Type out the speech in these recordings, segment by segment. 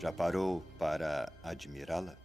Já parou para admirá-la?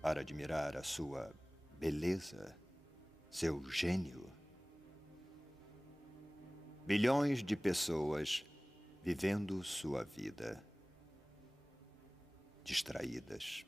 Para admirar a sua beleza, seu gênio? Bilhões de pessoas vivendo sua vida distraídas.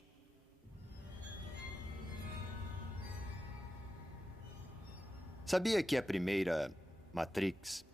Sabia que a primeira Matrix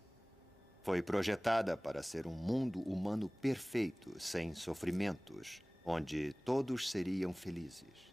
foi projetada para ser um mundo humano perfeito, sem sofrimentos, onde todos seriam felizes.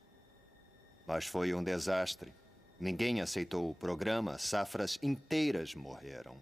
Mas foi um desastre. Ninguém aceitou o programa, safras inteiras morreram.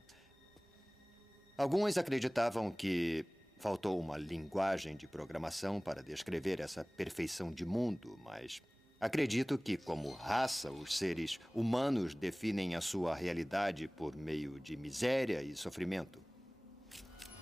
Alguns acreditavam que faltou uma linguagem de programação para descrever essa perfeição de mundo, mas acredito que, como raça, os seres humanos definem a sua realidade por meio de miséria e sofrimento.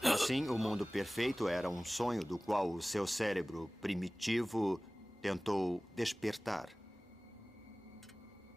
Assim, o mundo perfeito era um sonho do qual o seu cérebro primitivo tentou despertar.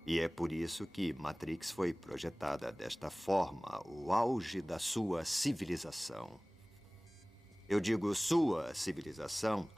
E é por isso que Matrix foi projetada desta forma, o auge da sua civilização. Eu digo sua civilização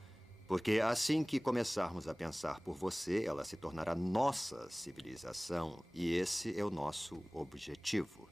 porque assim que começarmos a pensar por você, ela se tornará nossa civilização e esse é o nosso objetivo.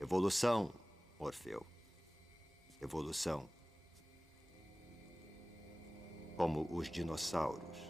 Evolução, Morfeu. Evolução. Como os dinossauros.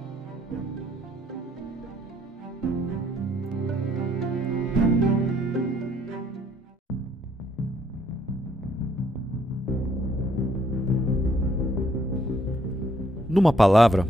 Numa palavra,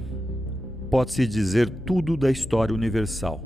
pode-se dizer tudo da história universal.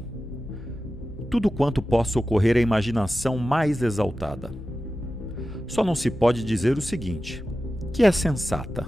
Tudo quanto possa ocorrer à imaginação mais exaltada. Só não se pode dizer o seguinte: que é sensata.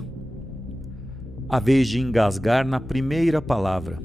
A vez de engasgar na primeira palavra.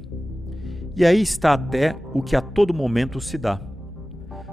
E aí está até o que a todo momento se dá.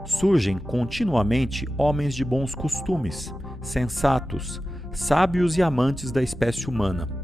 Surgem continuamente homens de bons costumes, sensatos, sábios e amantes da espécie humana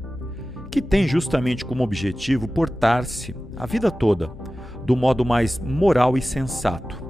que tem justamente como objetivo portar-se a vida toda do modo mais moral e sensato,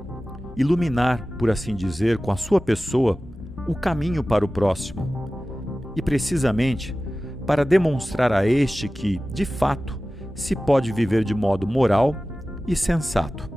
iluminar, por assim dizer, com a sua pessoa o caminho para o próximo. E precisamente para demonstrar a este que, de fato, se pode viver de modo moral e sensato.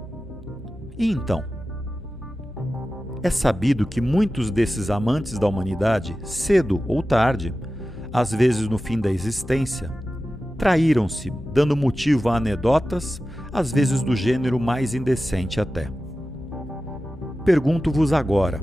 E então? É sabido que muitos desses amantes da humanidade, cedo ou tarde, às vezes no fim da existência, traíram-se, dando motivo a anedotas, às vezes do gênero mais indecente até. Pergunto-vos agora: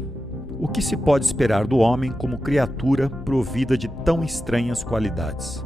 o que se pode esperar do homem como criatura provida de tão estranhas qualidades?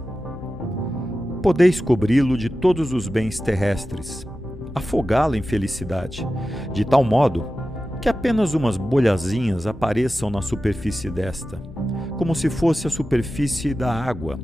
Podeis cobri-lo de todos os bens terrestres, afogá-lo em felicidade, de tal modo que apenas umas bolhazinhas apareçam na superfície desta, como se fosse a superfície da água,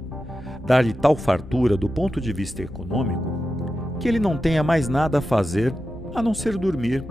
dar-lhe tal fartura do ponto de vista econômico que ele não tenha mais nada a fazer a não ser dormir,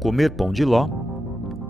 comer pão de ló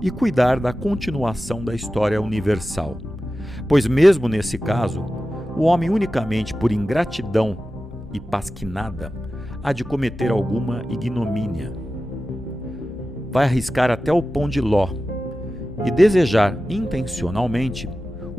e cuidar da continuação da história universal. Pois, mesmo nesse caso, o homem unicamente por ingratidão e pasquinada há de cometer alguma ignomínia. Vai arriscar até o pão de ló e desejar intencionalmente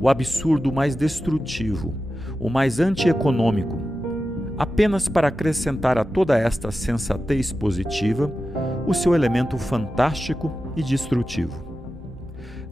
o absurdo mais destrutivo, o mais antieconômico, apenas para acrescentar a toda esta sensatez positiva o seu elemento fantástico e destrutivo.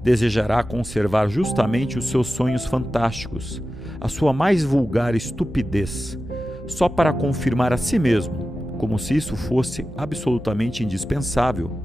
Desejará conservar justamente os seus sonhos fantásticos, a sua mais vulgar estupidez, só para confirmar a si mesmo, como se isso fosse absolutamente indispensável,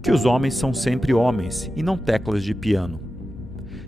que os homens são sempre homens e não teclas de piano.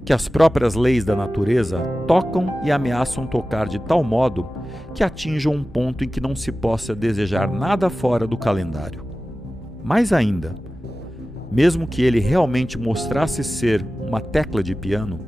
Que as próprias leis da natureza tocam e ameaçam tocar de tal modo que atinjam um ponto em que não se possa desejar nada fora do calendário. Mais ainda, mesmo que ele realmente mostrasse ser uma tecla de piano,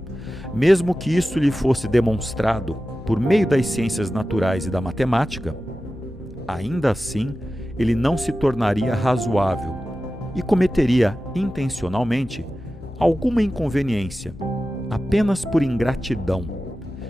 mesmo que isso lhe fosse demonstrado por meio das ciências naturais e da matemática, ainda assim ele não se tornaria razoável e cometeria intencionalmente alguma inconveniência, apenas por ingratidão,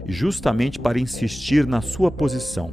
justamente para insistir na sua posição.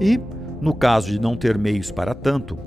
E, no caso de não ter meios para tanto,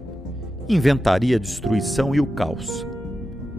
inventaria a destruição e o caos.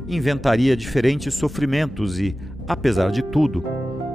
Inventaria diferentes sofrimentos e, apesar de tudo,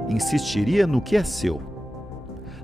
insistiria no que é seu.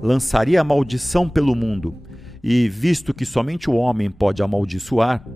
Lançaria a maldição pelo mundo, e, visto que somente o homem pode amaldiçoar,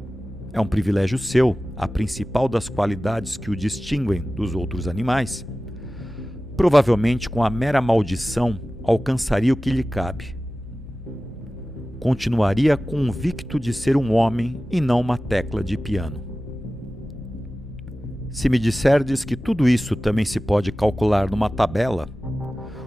é um privilégio seu, a principal das qualidades que o distinguem dos outros animais. Provavelmente, com a mera maldição, alcançaria o que lhe cabe. Continuaria convicto de ser um homem e não uma tecla de piano. Se me disserdes que tudo isso também se pode calcular numa tabela,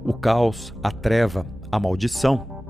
o caos, a treva, a maldição,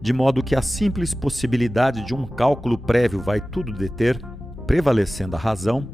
de modo que a simples possibilidade de um cálculo prévio vai tudo deter, prevalecendo a razão,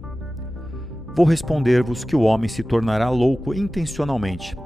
vou responder-vos que o homem se tornará louco intencionalmente,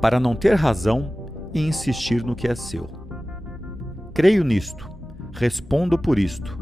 para não ter razão e insistir no que é seu. Creio nisto, respondo por isto,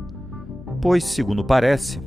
pois, segundo parece,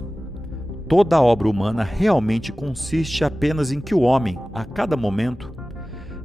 toda a obra humana realmente consiste apenas em que o homem, a cada momento,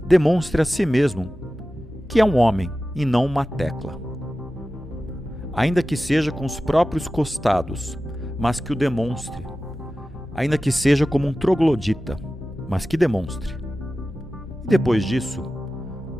demonstre a si mesmo que é um homem e não uma tecla. Ainda que seja com os próprios costados, mas que o demonstre. Ainda que seja como um troglodita, mas que demonstre. E depois disso,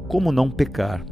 como não pecar?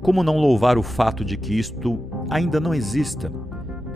Como não louvar o fato de que isto ainda não exista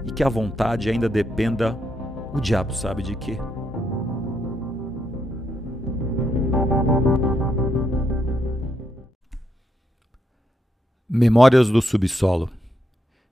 e que a vontade ainda dependa, o diabo sabe de quê? Memórias do Subsolo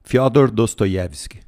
Fyodor Dostoiévski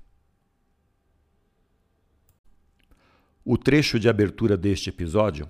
O trecho de abertura deste episódio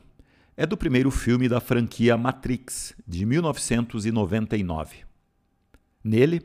é do primeiro filme da franquia Matrix, de 1999. Nele,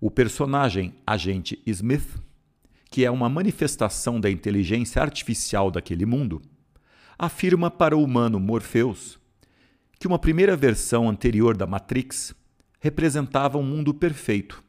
o personagem Agente Smith, que é uma manifestação da inteligência artificial daquele mundo, afirma para o humano Morpheus que uma primeira versão anterior da Matrix representava um mundo perfeito.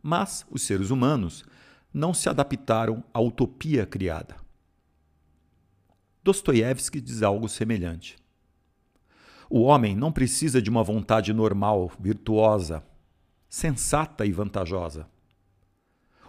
Mas os seres humanos não se adaptaram à utopia criada. Dostoiévski diz algo semelhante. O homem não precisa de uma vontade normal, virtuosa, sensata e vantajosa.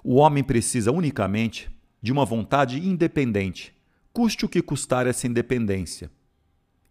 O homem precisa unicamente de uma vontade independente, custe o que custar essa independência,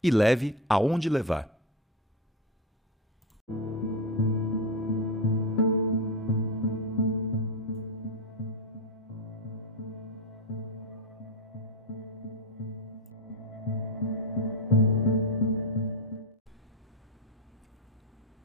e leve aonde levar.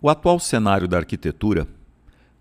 O atual cenário da arquitetura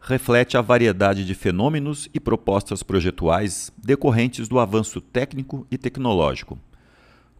reflete a variedade de fenômenos e propostas projetuais decorrentes do avanço técnico e tecnológico,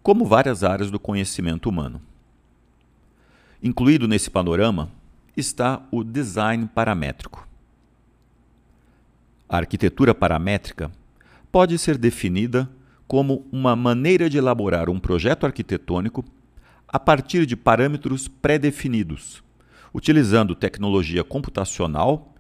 como várias áreas do conhecimento humano. Incluído nesse panorama está o design paramétrico. A arquitetura paramétrica pode ser definida como uma maneira de elaborar um projeto arquitetônico a partir de parâmetros pré-definidos utilizando tecnologia computacional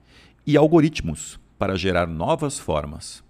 e algoritmos para gerar novas formas.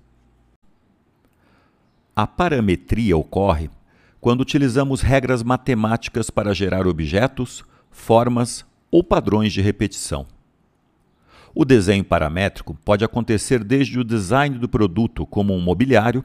A parametria ocorre quando utilizamos regras matemáticas para gerar objetos, formas ou padrões de repetição. O desenho paramétrico pode acontecer desde o design do produto, como um mobiliário,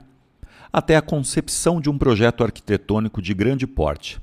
até a concepção de um projeto arquitetônico de grande porte.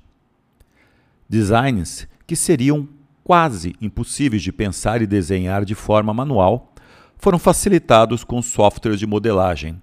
Designs que seriam quase impossíveis de pensar e desenhar de forma manual foram facilitados com softwares de modelagem,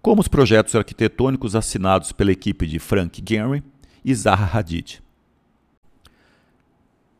como os projetos arquitetônicos assinados pela equipe de Frank Gehry e Zaha Hadid.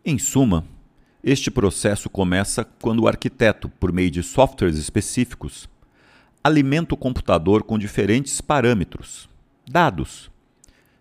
Em suma, este processo começa quando o arquiteto, por meio de softwares específicos, alimenta o computador com diferentes parâmetros, dados,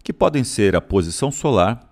que podem ser a posição solar,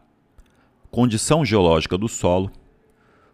condição geológica do solo,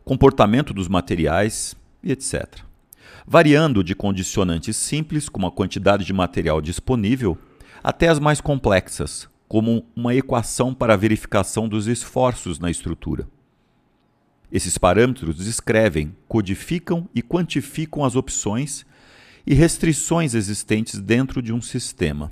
comportamento dos materiais e etc. Variando de condicionantes simples, como a quantidade de material disponível, até as mais complexas, como uma equação para a verificação dos esforços na estrutura. Esses parâmetros descrevem, codificam e quantificam as opções e restrições existentes dentro de um sistema,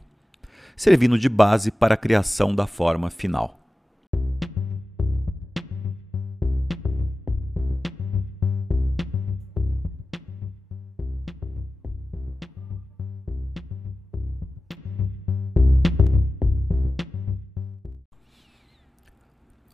servindo de base para a criação da forma final.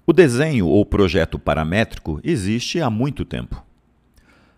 O desenho ou projeto paramétrico existe há muito tempo.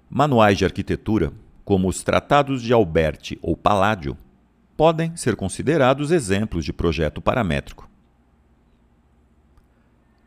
Manuais de arquitetura, como os Tratados de Alberti ou Palladio, podem ser considerados exemplos de projeto paramétrico.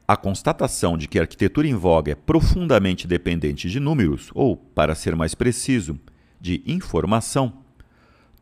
A constatação de que a arquitetura em voga é profundamente dependente de números, ou, para ser mais preciso, de informação,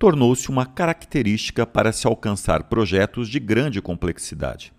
tornou-se uma característica para se alcançar projetos de grande complexidade.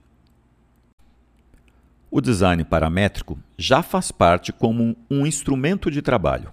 O design paramétrico já faz parte como um instrumento de trabalho.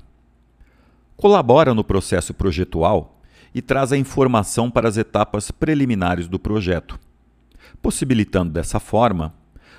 Colabora no processo projetual e traz a informação para as etapas preliminares do projeto, possibilitando dessa forma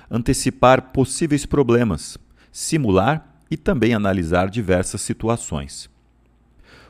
antecipar possíveis problemas, simular e também analisar diversas situações.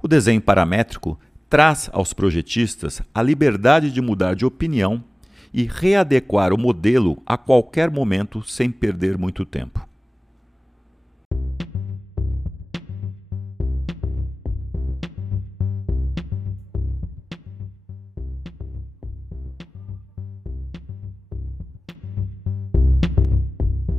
O desenho paramétrico traz aos projetistas a liberdade de mudar de opinião e readequar o modelo a qualquer momento sem perder muito tempo.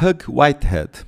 Hugh Whitehead,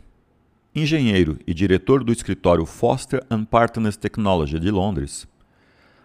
engenheiro e diretor do escritório Foster Partners Technology de Londres,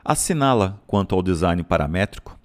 assinala, quanto ao design paramétrico,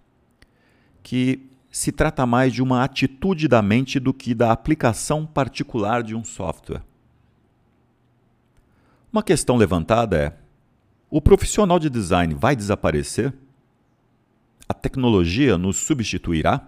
que se trata mais de uma atitude da mente do que da aplicação particular de um software. Uma questão levantada é: o profissional de design vai desaparecer? A tecnologia nos substituirá?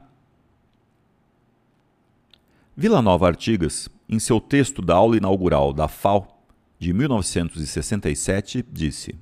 Vila Nova Artigas, em seu texto da aula inaugural da FAO de 1967, disse: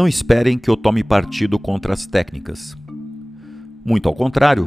Não esperem que eu tome partido contra as técnicas. Muito ao contrário,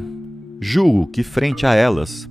julgo que, frente a elas,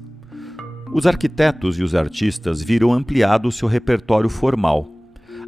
os arquitetos e os artistas viram ampliado seu repertório formal,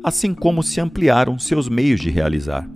assim como se ampliaram seus meios de realizar.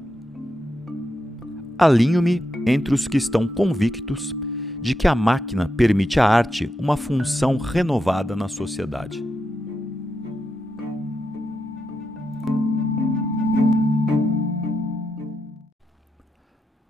Alinho-me entre os que estão convictos de que a máquina permite à arte uma função renovada na sociedade.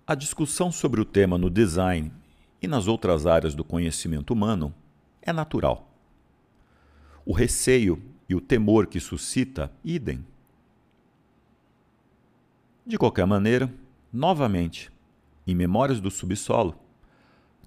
A discussão sobre o tema no design e nas outras áreas do conhecimento humano é natural. O receio e o temor que suscita, idem. De qualquer maneira, novamente, em Memórias do Subsolo,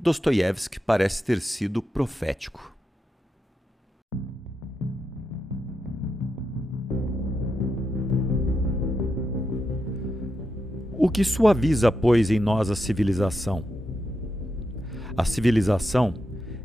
Dostoiévski parece ter sido profético. O que suaviza, pois, em nós a civilização? A civilização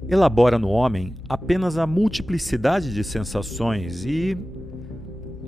elabora no homem apenas a multiplicidade de sensações e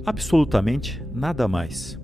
absolutamente nada mais.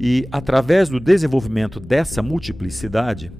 E, através do desenvolvimento dessa multiplicidade,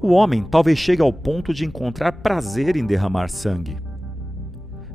o homem talvez chegue ao ponto de encontrar prazer em derramar sangue.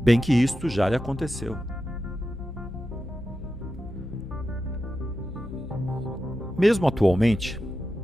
Bem que isto já lhe aconteceu. Mesmo atualmente,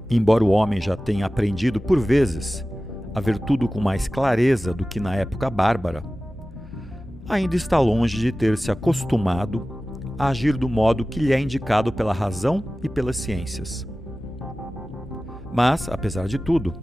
embora o homem já tenha aprendido por vezes a ver tudo com mais clareza do que na época bárbara, ainda está longe de ter se acostumado a agir do modo que lhe é indicado pela razão e pelas ciências. Mas, apesar de tudo,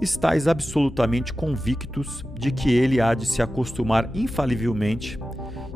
estáis absolutamente convictos de que ele há de se acostumar infalivelmente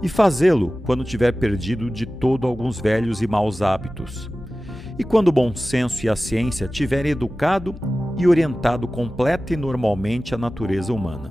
e fazê-lo quando tiver perdido de todo alguns velhos e maus hábitos, e quando o bom senso e a ciência tiverem educado e orientado completa e normalmente a natureza humana.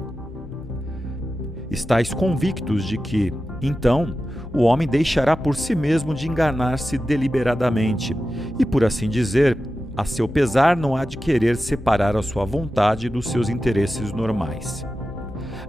Estais convictos de que, então, o homem deixará por si mesmo de enganar-se deliberadamente e, por assim dizer, a seu pesar, não há de querer separar a sua vontade dos seus interesses normais.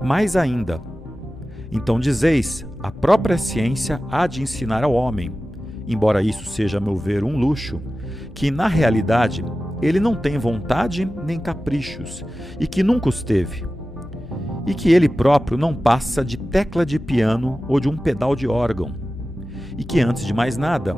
Mais ainda, então dizeis, a própria ciência há de ensinar ao homem, embora isso seja, a meu ver, um luxo, que na realidade ele não tem vontade nem caprichos e que nunca os teve. E que ele próprio não passa de tecla de piano ou de um pedal de órgão. E que, antes de mais nada,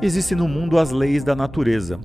existem no mundo as leis da natureza,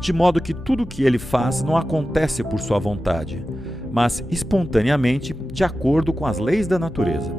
de modo que tudo o que ele faz não acontece por sua vontade, mas espontaneamente de acordo com as leis da natureza.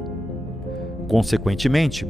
Consequentemente,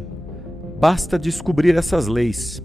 basta descobrir essas leis,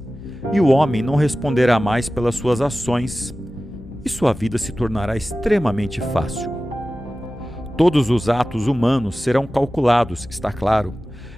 e o homem não responderá mais pelas suas ações, e sua vida se tornará extremamente fácil. Todos os atos humanos serão calculados, está claro,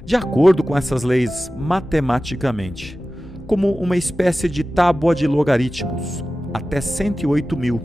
de acordo com essas leis matematicamente, como uma espécie de tábua de logaritmos, até 108 mil,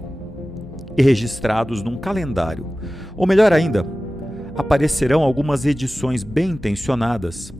e registrados num calendário. Ou melhor ainda, aparecerão algumas edições bem intencionadas,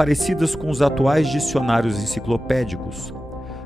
parecidas com os atuais dicionários enciclopédicos,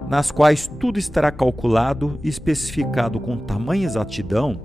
nas quais tudo estará calculado e especificado com tamanha exatidão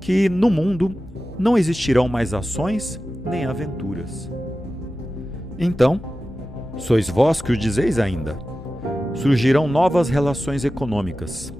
que no mundo não existirão mais ações nem aventuras. Então, sois vós que o dizeis ainda. Surgirão novas relações econômicas,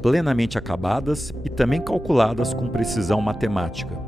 plenamente acabadas e também calculadas com precisão matemática,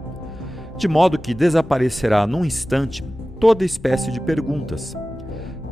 de modo que desaparecerá num instante toda espécie de perguntas,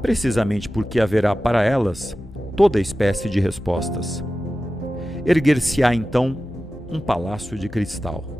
precisamente porque haverá para elas toda espécie de respostas. Erguer-se-á então um palácio de cristal.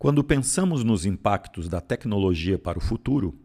Quando pensamos nos impactos da tecnologia para o futuro,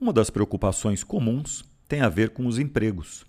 uma das preocupações comuns tem a ver com os empregos.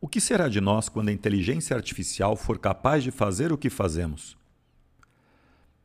O que será de nós quando a inteligência artificial for capaz de fazer o que fazemos?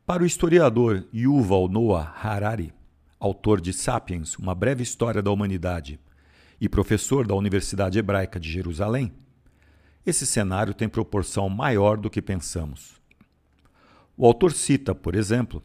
Para o historiador Yuval Noah Harari, autor de Sapiens, Uma Breve História da Humanidade, e professor da Universidade Hebraica de Jerusalém, esse cenário tem proporção maior do que pensamos. O autor cita, por exemplo,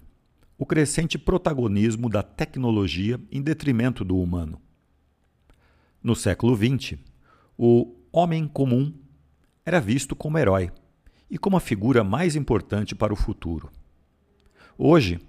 o crescente protagonismo da tecnologia em detrimento do humano. No século XX, o homem comum era visto como herói e como a figura mais importante para o futuro. Hoje,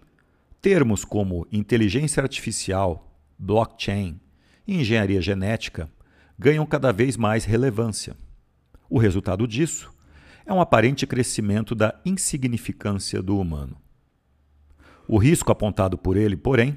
termos como inteligência artificial, blockchain e engenharia genética ganham cada vez mais relevância. O resultado disso é um aparente crescimento da insignificância do humano. O risco apontado por ele, porém,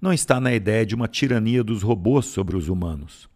não está na ideia de uma tirania dos robôs sobre os humanos.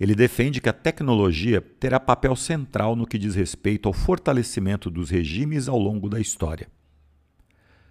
Ele defende que a tecnologia terá papel central no que diz respeito ao fortalecimento dos regimes ao longo da história.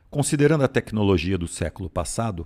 Considerando a tecnologia do século passado,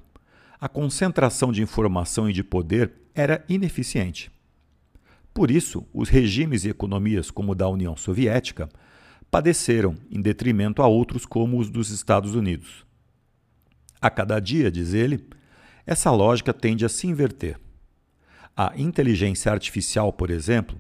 a concentração de informação e de poder era ineficiente. Por isso, os regimes e economias como o da União Soviética padeceram em detrimento a outros como os dos Estados Unidos. A cada dia, diz ele, essa lógica tende a se inverter. A inteligência artificial, por exemplo,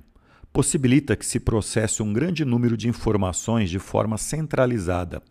possibilita que se processe um grande número de informações de forma centralizada.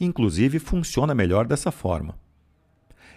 Inclusive, funciona melhor dessa forma.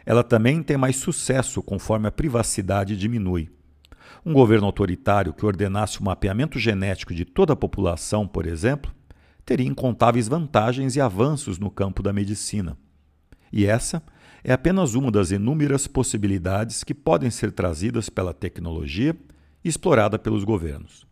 Ela também tem mais sucesso conforme a privacidade diminui. Um governo autoritário que ordenasse o mapeamento genético de toda a população, por exemplo, teria incontáveis vantagens e avanços no campo da medicina. E essa é apenas uma das inúmeras possibilidades que podem ser trazidas pela tecnologia e explorada pelos governos.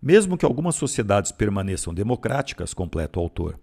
Mesmo que algumas sociedades permaneçam democráticas, completa o autor,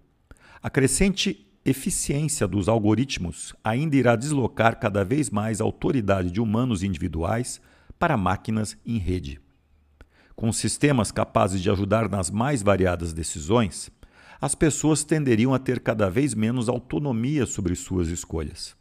a crescente eficiência dos algoritmos ainda irá deslocar cada vez mais a autoridade de humanos individuais para máquinas em rede. Com sistemas capazes de ajudar nas mais variadas decisões, as pessoas tenderiam a ter cada vez menos autonomia sobre suas escolhas.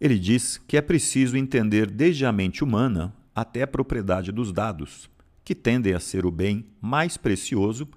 Ele diz que é preciso entender desde a mente humana até a propriedade dos dados, que tendem a ser o bem mais precioso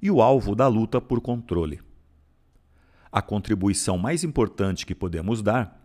e o alvo da luta por controle. A contribuição mais importante que podemos dar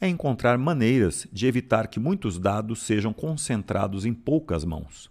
é encontrar maneiras de evitar que muitos dados sejam concentrados em poucas mãos.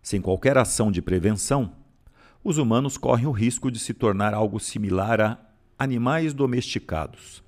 Sem qualquer ação de prevenção, os humanos correm o risco de se tornar algo similar a animais domesticados.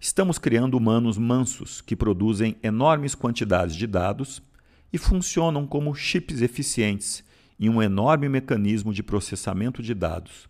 Estamos criando humanos mansos que produzem enormes quantidades de dados e funcionam como chips eficientes em um enorme mecanismo de processamento de dados,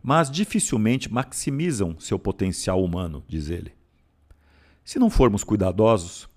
mas dificilmente maximizam seu potencial humano, diz ele. Se não formos cuidadosos,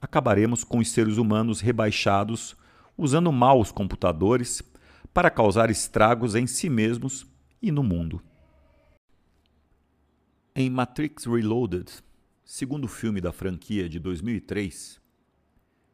acabaremos com os seres humanos rebaixados usando mal os computadores para causar estragos em si mesmos e no mundo. Em Matrix Reloaded, segundo filme da franquia de 2003,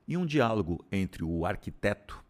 em um diálogo entre o arquiteto,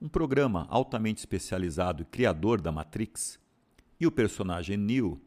um programa altamente especializado e criador da Matrix, e o personagem Neo,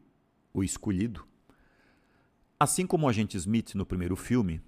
o escolhido, assim como o agente Smith no primeiro filme,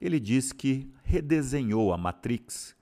ele diz que redesenhou a Matrix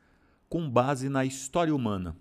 com base na história humana,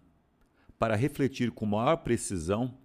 para refletir com maior precisão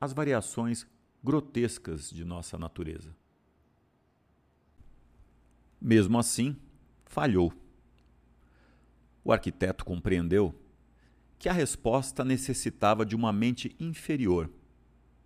as variações grotescas de nossa natureza. Mesmo assim, falhou. O arquiteto compreendeu que a resposta necessitava de uma mente inferior,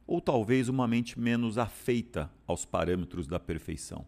ou talvez uma mente menos afeita aos parâmetros da perfeição.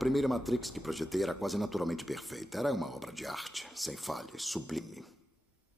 Primeira Matrix que projetei era quase naturalmente perfeita. Era uma obra de arte, sem falhas, sublime.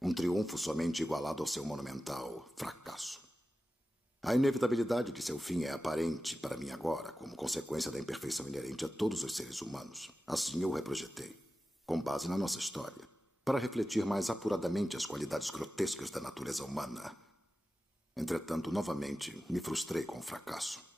Um triunfo somente igualado ao seu monumental fracasso. A inevitabilidade de seu fim é aparente para mim agora, como consequência da imperfeição inerente a todos os seres humanos. Assim eu o reprojetei, com base na nossa história, para refletir mais apuradamente as qualidades grotescas da natureza humana. Entretanto, novamente, me frustrei com o fracasso.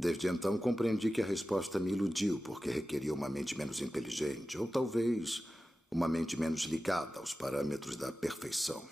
Desde então compreendi que a resposta me iludiu porque requeria uma mente menos inteligente, ou talvez uma mente menos ligada aos parâmetros da perfeição.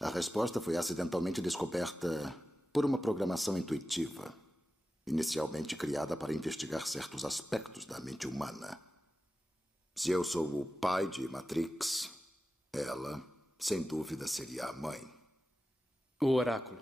A resposta foi acidentalmente descoberta por uma programação intuitiva, inicialmente criada para investigar certos aspectos da mente humana. Se eu sou o pai de Matrix, ela, sem dúvida, seria a mãe. O oráculo.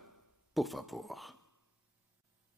Por favor.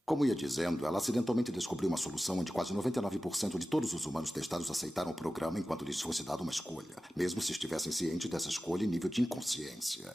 Como ia dizendo, ela acidentalmente descobriu uma solução onde quase 99% de todos os humanos testados aceitaram o programa enquanto lhes fosse dada uma escolha, mesmo se estivessem cientes dessa escolha em nível de inconsciência.